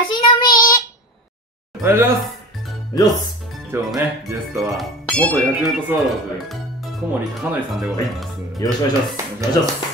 たしお願いしますお願いします今日のねゲストは元ヤクルトスワローズ小森高則さんでございます、よろしくお願いしますお願いします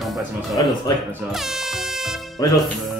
乾杯しましょうありがとうございお願いしますお願いします。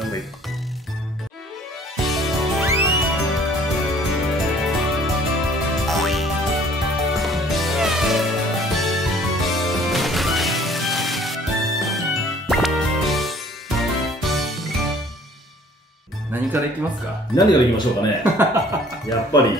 からいきますか。何からいきましょうかね。やっぱり、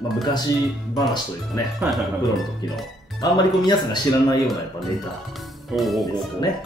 まあ、昔話というかねはいはいはい。プロの時の。あんまりこう皆さんが知らないようなやっぱネタですよね。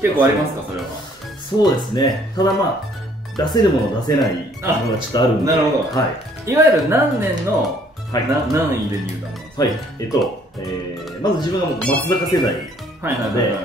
結構ありますかそれは。そうですね。ただまあ出せるもの出せないあのがちょっとあるんで。なるほど。はい。いわゆる何年の、はい。な何位で入団はい。えっと、えー、まず自分がもう松坂世代はいはいはいはい。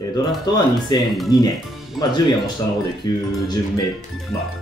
えードラフトは2002年、まあ、順位はもう下の方で9巡目、まあ、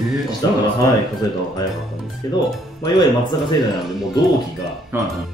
え下から、はい、数えた方が早かったんですけど、まあ、いわゆる松坂世代なんで、もう同期が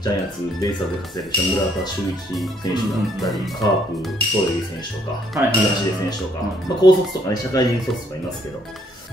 ジャイアンツ、ベイスターズで活躍した村田修一選手だったり、うんうんカープ、ソヨギ選手とか、東出選手とか、うんまあ、高卒とかね、社会人卒とかいますけど、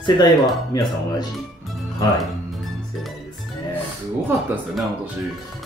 世代は皆さん同じ、いはい、世代ですね。すごかったですよねあの年。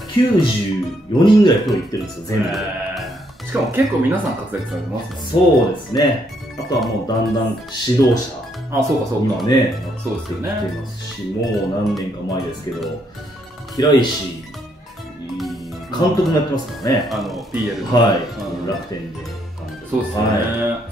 94人ぐらいプロ行ってるんですよ、全部。で。えーしかも結構皆さん活躍されてますねそうですね。あとはもうだんだん指導者あそうかそうか今ね、そうですよ出ねますし、もう何年か前ですけど、平石監督もやってますからね。あの PL はい、うん楽天で監督。そうですよね、は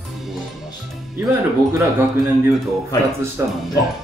い、い。わゆる僕ら学年でいうとはい2つ下なんで、あ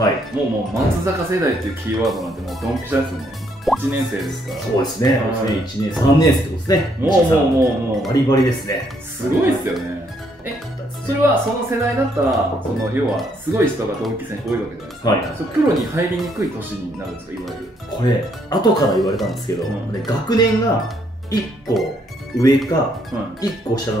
はい。もうもう松坂世代っていうキーワードなんてもうドンピシャですよね1年生ですか？らそうですね。はい。1年、3年生ってことですね。もうもうもうもう。バリバリですね。すごいですよね。えそれはその世代だったらその要はすごい人が同期生に多いわけじゃないですか、はい。それプロに入りにくい年になるんですかいわゆる？これ、後から言われたんですけど、うん。で学年が1個上か、は1個下だ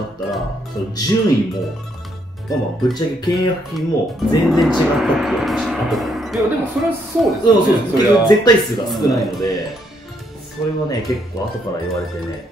ったら、その順位も、まあまあ、ぶっちゃけ契約金も全然違ったって言われました、後から。いいやでもそれはそうですそうそうです。それは。絶対数が少ないので、それはね結構後から言われてね。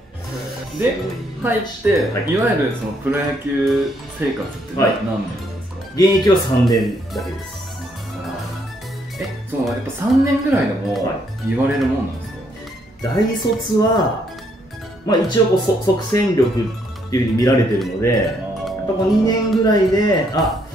で入って、はい。い、わゆるそのプロ野球生活って何,、はい。何年なんですか？現役は3年だけです。えそのやっぱ3年ぐらいでもは言われるもんなんですか、大卒は、まあ、一応こうそ即戦力っていうふうに見られてるのでやっぱこう2年ぐらいであ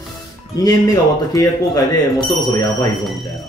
2年目が終わった契約更改でもうそろそろやばいぞみたいな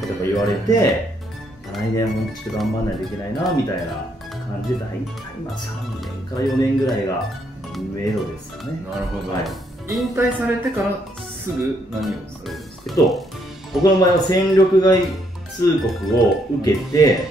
ことが言われて来年もちょっと頑張らないといけないなみたいな感じで大体まあ3年から4年ぐらいが目処ですかね。なるほど、はい。引退されてからすぐ何をされるんですか？えっと、僕の場合は戦力外通告を受けて、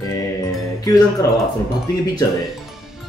えー球団からはそのバッティングピッチャーで、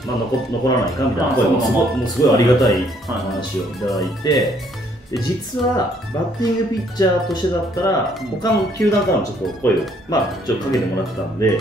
まあ、残残らないかみたいな声もあすごもうすごいありがたいはい。話をいただいて、で実はバッティングピッチャーとしてだったら、うん。他の球団からもちょっと声を、まあ、ちょっとかけてもらってたので。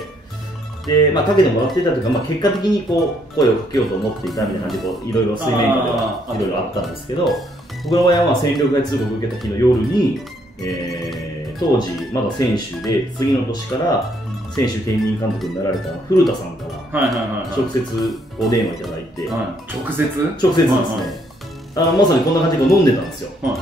でまあ、かけてもらっていたというか、まあ、結果的にこう声をかけようと思っていたみたいな感じでいろいろ水面下ではいろいろあったんですけど僕の場合はまあ戦力外通告を受けた日の夜に、えー当時まだ選手で次の年から選手兼任監督になられた古田さんからはいはいはい直接お電話いただいて、はい、直接？直接ですね、あのまさにこんな感じで飲んでたんですよ。は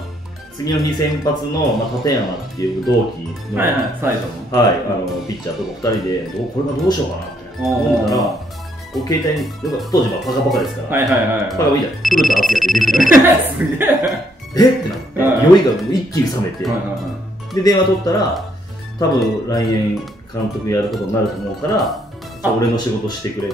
次の日先発の、まあ、立山っていう同期い、の、はいはい。埼玉。はい、あのピッチャーと2人でどうこれはどうしようかなって。おー飲んだらこう携帯に当時はパカパカですから、はいはいはいパカ見たら古田敦也って出てくる。すげえ。えっ？てなって、はい酔いが一気に冷めて、はいはいはで電話取ったら多分来年監督やることになると思うからじゃあ俺の仕事してくれ。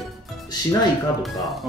しないかとか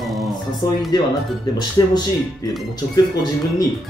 誘いではなくてもしてほしいっていうのを直接こう自分に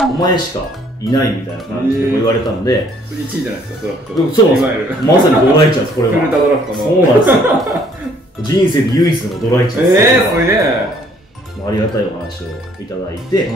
お前しかいないみたいな感じで言われたので、い1位じゃないですかドラフト。そうまさにドライチャンですこれは。そうなんですよ。人生で唯一のドライチャンですええー、すこれげはえ。もうありがたいお話をいただいて、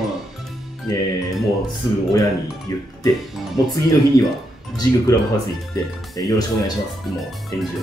えーもうすぐ親に言って、うん。もう次の日には神宮クラブハウスに行って、えーよろしくお願いします。ってもう返事を。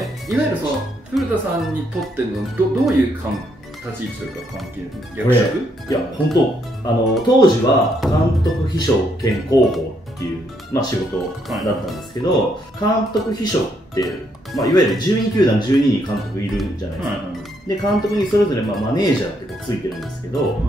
えいわゆるその古田さんにとってのどどういう関立ち位置というか関係役職？いや本当あの当時は監督秘書兼広報っていう、まあ、仕事だったんですけど、監督秘書って、まあ、いわゆる12球団12人監督いるじゃないですか、で監督にそれぞれまあマネージャーってこうついてるんですけど、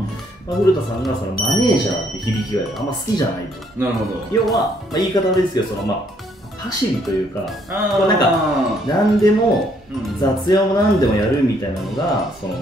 まあ、古田さんがそのマネージャーって響きがあんま好きじゃないと。なるほど。要は、まあ、言い方ですけどその、まあ、パシリというかなんか何でもうん。雑用も何でもやるみたいなのがその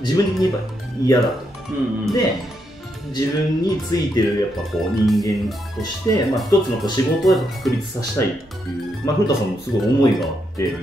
自分的にやっぱ嫌だと。うんうん。で自分についてるやっぱこう人間として、まあ、一つのこう仕事をやっぱ確立させたいっていう、まあ、古田さんもすごい思いがあって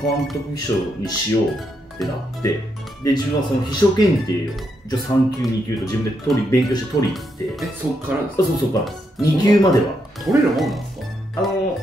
監督秘書にしようってなってで自分はその秘書検定を一応3級2級と自分で取り勉強して取りに行って。えそっからですあそうそうからです。2級までは。取れるもんなんですか？あの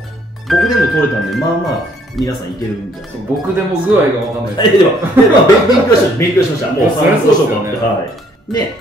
僕でも取れたんでまあまあ皆さんいけるんじゃないですか僕でも具合がわかんないえ でも、でまあ、勉勉強しました、勉強しました。もうそりゃそうですよね。はい。で、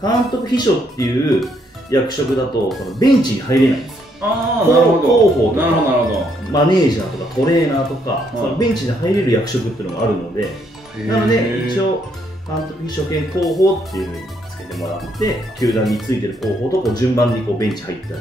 監督秘書っていう役職だと、そのベンチに入れないんですよ。ああなるほど広報なるほどなるほマネージャーとかトレーナーとか、い。そのベンチに入れる役職っていうのがあるので、どなので、一応、監督秘書兼広報っていうふうにつけてもらって、球団についてる広報とこう順番にこうベンチ入ったり、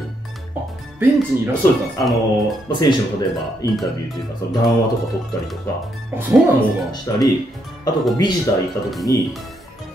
ベンチにいらっしゃったんですか？あのまあ、選手の例えばインタビューというか、その談話とか取ったりとか、あそうなんですか？したり、あとこうビジター行った時に、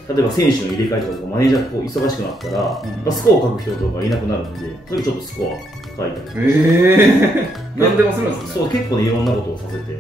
例えば選手の入れ替えとかマネージャーがこう忙しくなったら、うんまあスコアを書く人とかがいなくなるんで、それちょっとスコア書いたり。ええ 何でもするんですねそう、結構ね、いろんなことをさせて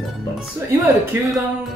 もらったんです。いわゆる球団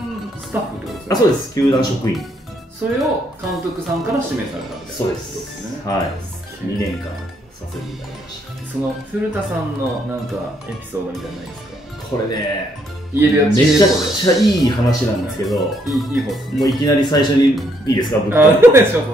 スタッフってことですよねあ、そうです。球団職員。それを監督さんから指名されたみたいなそうです。ねはい。2年間させていただきました。その古田さんのなんかエピソードみたいなのないですか？これね、言えるやつめちゃくゃちゃいい話なんですけど、いいいい方ですねもういきなり最初にいいですか、僕。あお願いします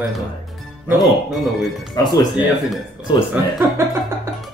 あの、飲んだ方がいいですあ、そうですね。言いやすいんじゃないですか？そうですね。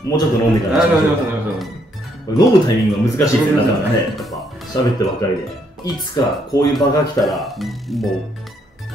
もうちょっと飲んでからあにしましょう飲みました飲みましたこれ飲むタイミングが難しいですね、なかなかね、やっぱ喋ってばっかりで。いつかこういう場が来たら、もう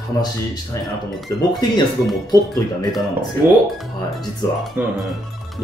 話したいなと思って、僕的にはすごいもう取っといたネタなんですよ。おはい、実は。うんうん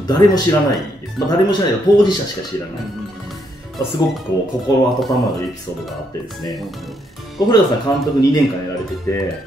誰も知らないです。まあ、誰も知らないけど、当事者しか知らない。まあ、すごくこう、心温まるエピソードがあってですね、こう古田さん監督2年間やられてて、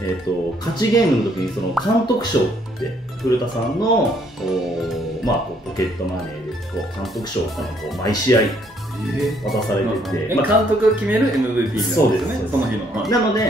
えっ、と、勝ちゲームの時にその監督賞って、古田さんの、まあ、こうポケットマネーで、こう、監督賞をこう毎試合渡されてて、えまあ監督が決める MVP なんですよそうですねその日の。はい。なので、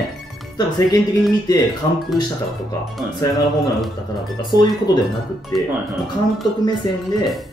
例えば世間的に見て完封したからとか、はい。サヨナラホームラン打ったからとか、そういうことではなくて、はいはい。監督目線で、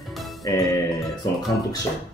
えーその監督賞って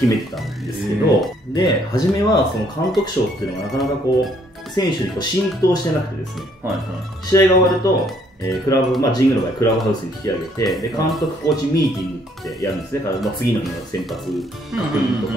決めてたんですけど、で、初めはその監督賞っていうのがなかなかこう、選手にこう浸透してなくてですね、はいは試合が終わると、えークラブ、まあ、神宮の場合、クラブハウスに引き上げて、で監督、コーチミーティングってやるんですね、まあ、次の日の先発い確認とか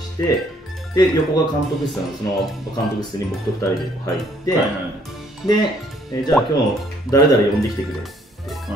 して、で横が監督室なので、その監督室に僕と2人でこう入って、はいはい。で、えーじゃあ今日誰々呼んできてくれって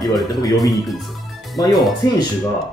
言われて、僕呼びに行くんですよ。まあ、要は選手が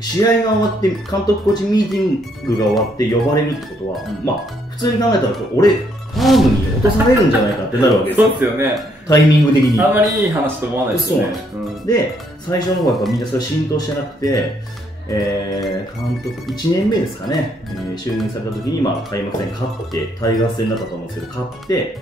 試合が終わって監督コーチミーティングが終わって呼ばれるってことは、うん。まあ普通に考えたら俺ファームに落とされるんじゃないかってなるわけですそうよですよね。タイミング的に。あんまりいい話と思わないですよね。うん。で最初の方はやっぱみんなそれ浸透してなくて、えー監督1年目ですかね、えー就任された時に、まあ、開幕戦勝ってタイガース戦だったと思うんですけど勝って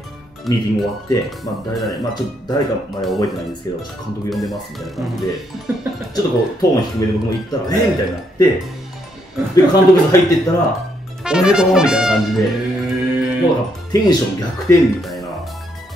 ミーティング終わって、まあ、誰々、まあ、ちょっと誰かまでは覚えてないんですけどちょっと監督呼んでますみたいな感じで、ちょっとこうトーン低めで僕も言ったらえー、みたいになってで監督室入っていったらおめでとうみたいな感じでへもうなんかテンション逆転みたいな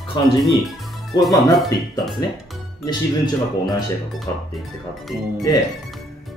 感じにこう、まあ、なっていったんですね。でシーズン中はこう何試合かこう勝っていって勝っていって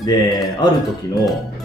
である時の、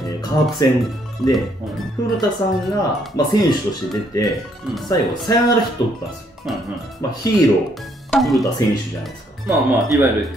えーカープ戦で古田さんが、まあ、選手として出てうん。最後サヨナラヒット打ったんですよ、まあ、ヒーロー古田選手じゃないですか。まあまあいわゆる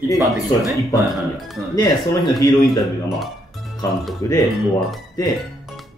一般的そうなね一般的には、でその日のヒーローインタビューが、まあ、監督でうん。終わって、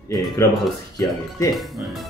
えークラブハウス引き上げて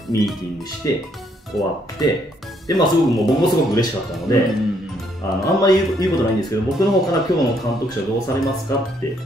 うん。ミーティングして終わってで、まあ、すごくもう僕もすごく嬉しかったので、うんうんあのあんまり言う言うことないんですけど僕の方から今日の監督者どうされますか？って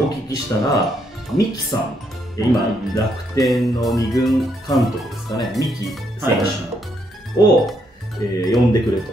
お聞きしたらミキさん。え今うん楽天の二軍監督ですかね。ミキ選手を、えー呼んでくれと。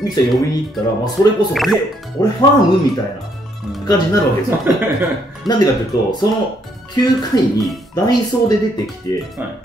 ミキさん呼びに行ったら、まあ、それこそえ俺ファームみたいな感じになるわけですよ。なんでかというとその9回にダイソーで出てきてはい。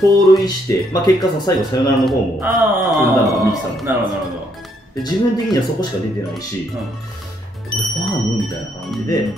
盗塁して、まあ、結果その最後サヨナラの方もあ踏んだのがミキさんなるほどなるほど。で自分的にはそこしか出てないし、ファームみたいな感じで、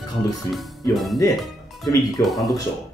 監督室呼んで、で、ミキ今日監督賞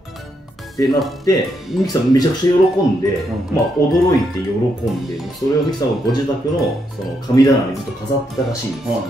ってなって、ミキさんめちゃくちゃ喜んで、うんうんまあ驚いて喜んで、それをミキさんはご自宅のその神棚にずっと飾ってたらしいんですよ。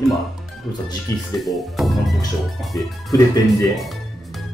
で、まあ、古田さん直筆でこう、監督賞って筆ペンで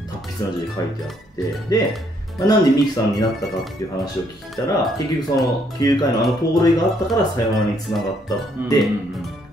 達筆な字で書いてあって、で、まあ、なんでミキさんになったかっていう話を聞いたら、結局その9回のあの盗塁があったからサヨナラにつながったって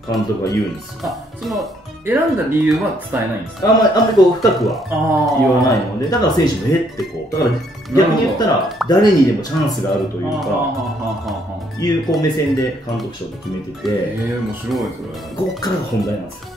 監督は言うんですよ。あその選んだ理由は伝えないんですか？あんまり、あんまりこう深くはあ言わないので、だから選手もえってこう、だから逆に言ったら、誰にでもチャンスがあるというか、いうこう目線で監督賞を決めてて、ええ面白いそれ。ここからが本題なんですよ。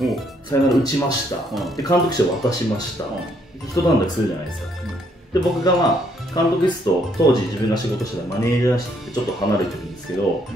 おさよなら打ちました、うん。で監督賞渡しました、一段落するじゃないですか、で僕がまあ監督室と当時自分が仕事してたマネージャー室ってちょっと離れてるんですけど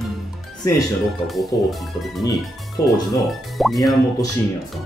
選手のロッカーをこう通っていった時に当時の宮本慎也さん、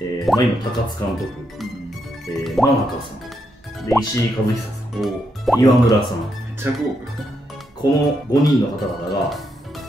えーまあ、今高津監督、えー、真中さんで石井和久さおん岩村さん。めっちゃ豪華。この5人の方々が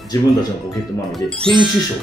自分たちのポケットマネーで選手賞っ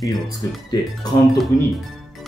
ていうのを作って監督に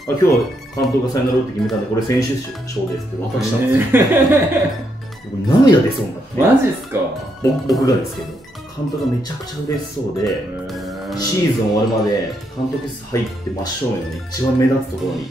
あ今日は監督がサインナロって決めたんでこれ選手賞ですって渡したんですよ、僕涙出そうになって。マジっすか。ぼ僕がですけど監督がめちゃくちゃ嬉しそうでシーズン終わるまで監督室入って真正面の一番目立つところに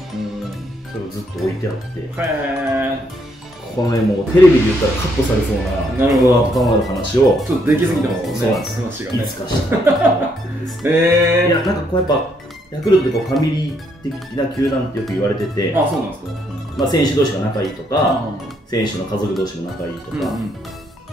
それをずっと置いてあって。へこのねもうテレビで言ったらカットされそうななるほど。頭のある話をえちょっとできすぎてますもんね。そうなんです。話がね。いつかしたえいや、なんかこうやっぱ、ヤクルトってこうファミリー的な球団ってよく言われてて、あそうなんですか。まあ、選手同士が仲いいとか、あ選手の家族同士も仲いいとか、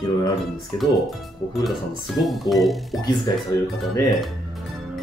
いろいろあるんですけど、こう古田さんもすごくこうお気遣いされる方で、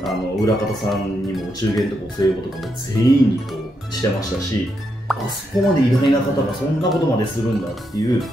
あの裏方さんにもお中元とかお歳暮とかも全員にこうしてましたし、あそこまで偉大な方がそんなことまでするんだっていう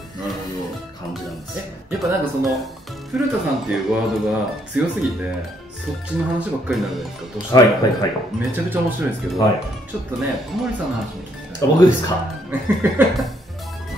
感じなんです。よね。やっぱなんかその古田さんっていうワードが強すぎてそっちの話ばっかりになるじゃないですかどうしてもはいはい。はいめちゃくちゃ面白いんですけど、はい。ちょっとね小森さんの話も聞きたい。あ僕ですか？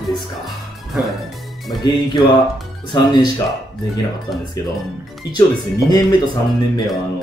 僕ですか。はまあ、現役は3年しかできなかったんですけど、一応ですね2年目と3年目はあの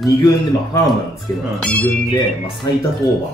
2軍で、まあ、ファームなんですけど、うん。2軍で、まあ、最多登板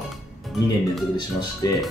2年連続でしまして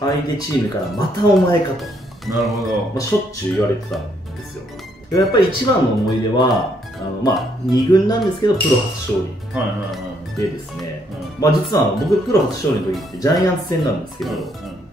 相手チームからまたお前かと、えなるほど。まあ、しょっちゅう言われてたんですよ。でやっぱり一番の思い出はあの、まあ、2軍なんですけどプロ初勝利。はいはいはい。でですね、うん。まあ、実は僕プロ初勝利の時ってジャイアンツ戦なんですけど、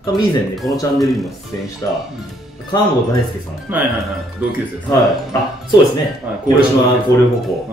多分以前ねこのチャンネルにも出演した川本大輔さん。はいはいはい。同級生ですはい、あそうですね、はい広島広陵高校。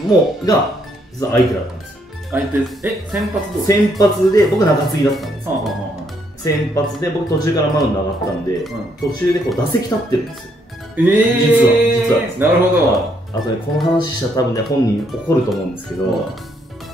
うん。もが実は相手だったんです。よ相手え先発どう？先発で僕中継ぎだったんですよ。はあはあはあ先発で僕途中からマウンド上がったんで、うん。途中でこう打席立ってるんですよ。え実は実は。ですなるほど。あとねこの話したら多分ね本人怒ると思うんですけど、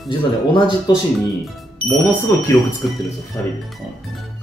実はね同じ年にものすごい記録作ってるんですよ2人で。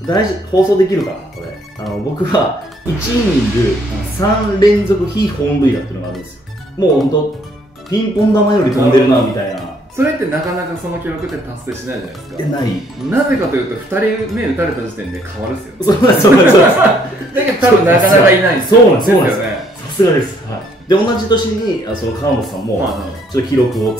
大事放送できるかなこれ。あの僕は1イニング3連続非本塁打っていうのがあるんですよ。もう本当ピンポン玉より飛んでるなみたいな。それってなかなかその記録って達成しないじゃないですか。でない。なぜかというと2人目打たれた時点で変わるっすよ。そうなんですそうなんです。そうなんだけど多分なかなかいないんですそうなんですそうなんです。よね。さすがです、はい、で同じ年にあその川本さんもちょっと記録を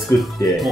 作って、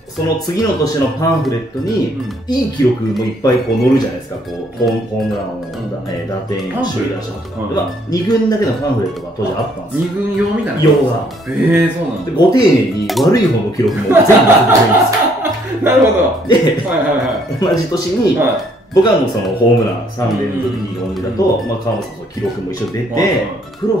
その次の年のパンフレットに、うん。いい記録もいっぱいこう載るじゃないですかこうホームランの、ん。だえー打点首位打者とか、うん。でまあ2軍だけのパンフレットが当時あったんですよ。二軍用みたいな。用がええそうなんだ。でご丁寧に悪い方の記録も全部載せてくれるん なるほど。ですよはいはいはで同じ年に、い。は僕はもうそのホームラン3連続うん2本だと、まあ、川本さんの記録も一緒に出て、プロ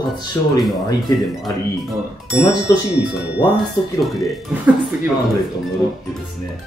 初勝利の相手でもあり、い同じ年にそのワースト記録ですぎるパンフレットに乗るっていうですね、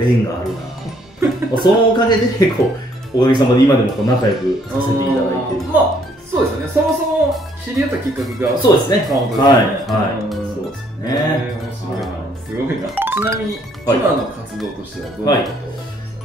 縁があるな。まあそのおかげで、こう、おかげさまで今でもこう仲良くさせていただいてる。まあそうですよね。そもそも知り合ったきっかけがそうですね。川本ですよねはい、はい。うん。そうですね。えー面白いな。すごいな。ちなみにはい。今の活動としてはどういうこ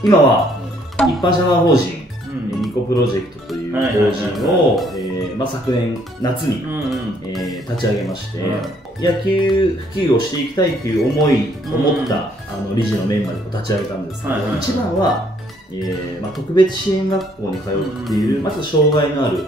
今は、と一般社団法人、うん。ニコプロジェクトという法人を、えーまあ、昨年夏に、うんうん。えー立ち上げまして、うん。野球普及をしていきたいという思いを持った、うん。あの理事のメンバーに立ち上げたんですけど、はいはいはい。一番は、えーまあ、特別支援学校に通っている、うん。まあ、ちょっと障害のある、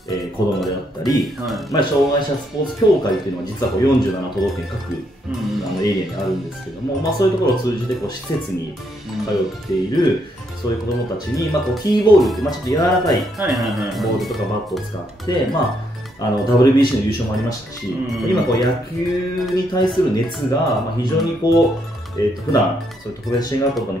えー子供であったり、はい。まあ、障害者スポーツ協会っていうのは実はこう47都道府県各うんうん。あのエリアにあるんですけども、まあ、そういうところを通じてこう施設に通っているそういう子供たちに、まあ、こうティーボールって、まあ、ちょっと柔らかいボールとかバットを使って、まあ、あの WBC の優勝もありましたし、うん。今こう野球に対する熱が、まあ、非常にこう、えー、と普段そういう特別支援学校とかに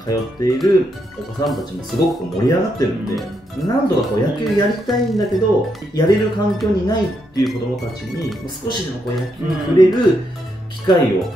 通っているお子さんたちもすごく盛り上がってるんで、なんとかこう野球やりたいんだけどやれる環境にないっていう子供たちに少しでもこう野球に触れる機会を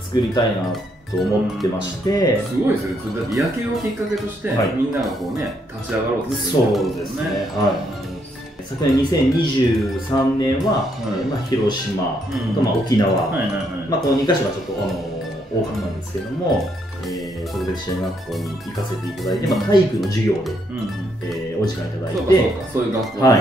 作りたいなと思ってまして、すごいですよね。それだって野球をきっかけとして、はい。みんながこうね立ち上がろうとするそうですね。はい。昨年2023年は、はい。えーまあ、広島うん。と、まあ、沖縄、はいはいはい、まあ、この2カ所がちょっと、あの多かったんですけども、えー特別支援学校に行かせていただいて、まあ、体育の授業で、うんうん。えーお時間いただいそうかてそうかそういう学校ね。はい。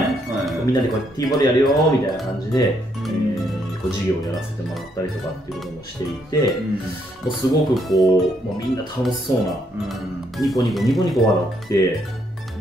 はい。みんなでこうティーボールやるよみたいな感じで、うん。えーこう授業をやらせてもらったりとかっていうこともしていて、うん。もうすごくこう、もうみんな楽しそうなうん。ニコニコニコニコ笑って、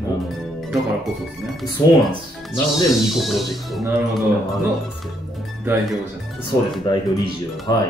あおのーだからこそですね。そうなんですなのでニコプロジェクトなるほどですけども。代表者なんそうです。ね代表理事を、はい、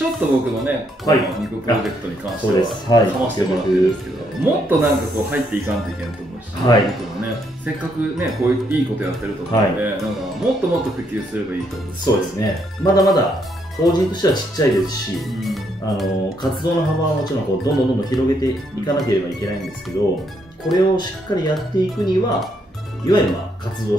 ちょっと僕のね、こはい。のニコプロジェクトに関してそうです。はい。かましてもらってるんですけど、もっとなんかこう入っていかんといけないと思うし、はい。僕もね、せっかくね、こういういいことやってると思うので、なんかもっともっと普及すればいいと思うそうですね。まだまだ法人としてはちっちゃいですし、うん。あの活動の幅はもちろんこうどんどんどんどん広げていかなければいけないんですけどこれをしっかりやっていくにはいわゆるまあ活動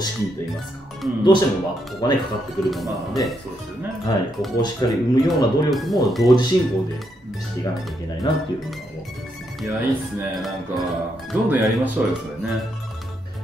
資金といいますか、うんどうしてもまあここはねかかってくるものなまあので、そうですよね。はい、ここをしっかり生むような努力も同時進行でしていかなきゃいけないなっていうふうには思ってますねいや、いいっすね。なんか、どんどんやりましょうよ、それね。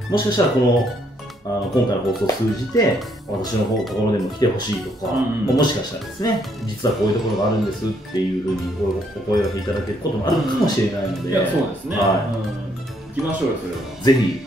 もしかしたらこのあの今回の放送を通じて私の方ところでも来てほしいとか、うんうんまあもしかしたらですね実はこういうところがあるんですっていうふうにおお声掛けいただけることもあるかもしれないので、いや、そうですね。はうん行きましょうよ、それは。ぜひ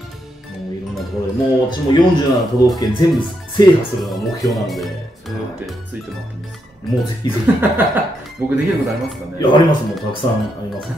んなところでもう私も47都道府県全部制覇するのが目標なので。それってついてもらってもいいですか？もうぜひぜひ。僕できることありますかね？いやありますもうたくさんあります、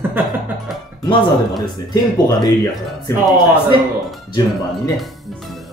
まずはでもあれですね店舗が出エリアから攻めていきたいですね。順番にね。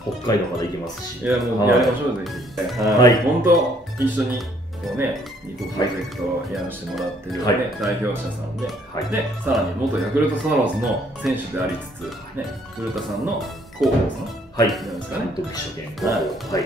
北海道から行けますし。いや、もうはい。やりましょう、ぜひ。はい。本当、一緒に、こうね、ニコプロジェクトをやらせてもらってる、ねはい。代表者さんで、はい。で、さらに元ヤクルトスワローズの選手でありつつ、ね、古田さんの広報さんはい。ない。ですかね監督秘書兼広報はい。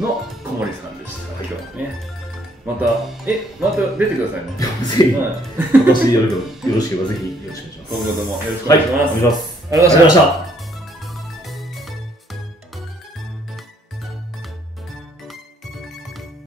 の小森さんでした、今日ね。また、え、また出てください。ね。ぜひはい。今年よろしければぜひよろしくお願い。します今後ともよろしくお願い。します。願い。しますありがとうござい。ました。た